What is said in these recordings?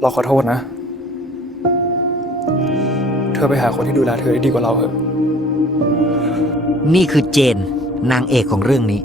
เราขอโทษนะ เธอไปหาคนที่ดูแลเธอได้ดีกว่าเราเถอะ นี่คือเจนนางเอกของเรื่องนี้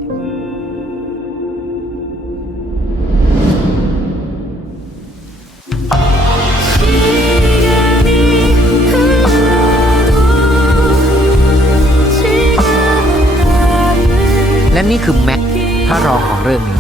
และนี่คือแม็กพระรองของเรื่องนี้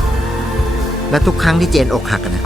และทุกครั้งที่เจนอกหักนะ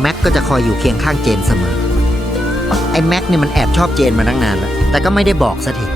แม็กก็จะคอยอยู่เคียงข้างเจนเสมอ ไอ้แม็กเนี่ยมันแอบชอบเจนมาตั้งนานแล้ว แต่ก็ไม่ได้บอกสักที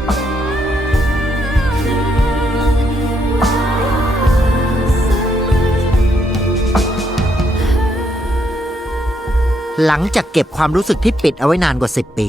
หลังจากเก็บความรู้สึกที่ปิดเอาไว้นานกว่า 10 ปี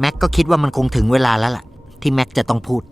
แม็กก็คิดว่ามันคงถึงเวลาแล้วล่ะ ที่แม็กจะต้องพูด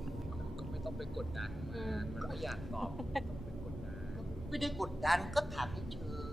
ไม่ได้กดดันก็ถามเธอ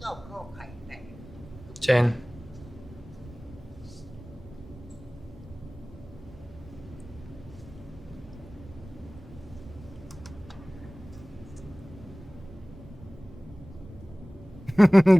เจ้าครอบไข่แตกเจน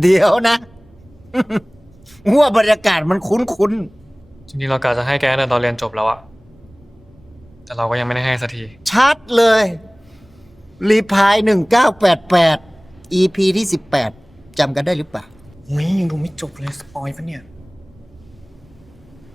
เดี๋ยวนะ ว่าบรรยากาศมันคุ้นจริงๆเรากะจะให้แกตั้งแต่ตอนเรียนจบแล้วอะแต่เราก็ยังไม่ได้ให้สักที ๆ ชัดเลย รีพาย 1988 EP ที่ 18 จำกันได้หรือเปล่า อุ้ยยังดูไม่จบเลยสปอยปะเนี่ย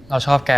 เราชอบแก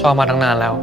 ชอบมาตั้งนานแล้ว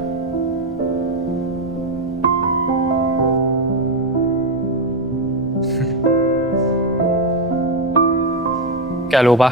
แกรู้ปะ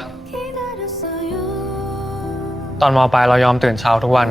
ตอนมปลายเรายอมตื่นเช้าทุกวัน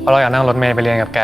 เพราะเราอยากนั่งรถเมล์ไปเรียนกับแก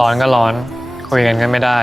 ร้อนก็ร้อน คุยกันก็ไม่ได้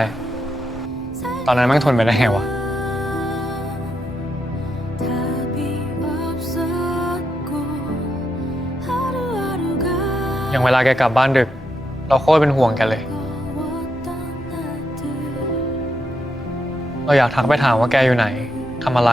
ตอนนั้นแม่งทนไปได้ไงวะ อย่างเวลาแกกลับบ้านดึก เราโคตรเป็นห่วงแกเลย เราอยากทักไปถามว่าแกอยู่ไหนทำอะไร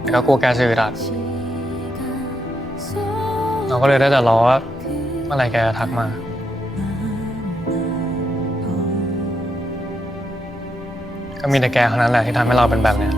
แต่ก็กลัวแกจะอึดอัดเราก็เลยได้แต่รอว่าเมื่อไรแกจะทักมา ก็มีแต่แกเท่านั้นแหละที่ทำให้เราเป็นแบบเนี้ย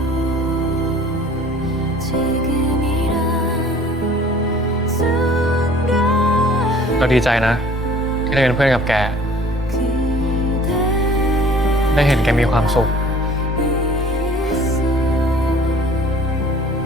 เราดีใจนะ ที่ได้เป็นเพื่อนกับแก ได้เห็นแกมีความสุข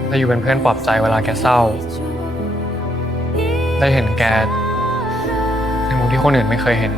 ได้อยู่เป็นเพื่อนปลอบใจเวลาแกเศร้า ได้เห็นแกในมุมที่คนอื่นไม่เคยเห็น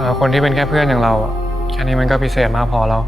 สำหรับคนที่เป็นแค่เพื่อนอย่างเราอะแค่นี้มันก็พิเศษมากพอแล้ว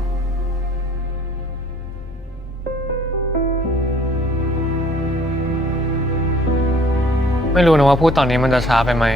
ไม่รู้นะว่าพูดตอนนี้มันจะช้าไปไหม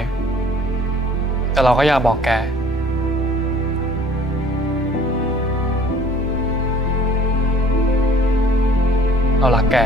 แต่เราก็อยากบอกแก เรารักแก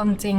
ความจริง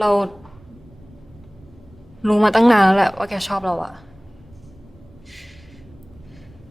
เรา รู้มาตั้งนานแล้วแหละว่าแกชอบเราอะ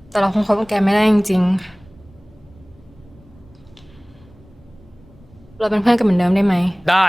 แต่เราคงคบกับแกไม่ได้จริงๆ เราเป็นเพื่อนกันเหมือนเดิมได้ไหมได้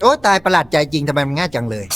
โอ้ตายประหลาดใจจริงทำไมมันง่ายจังเลย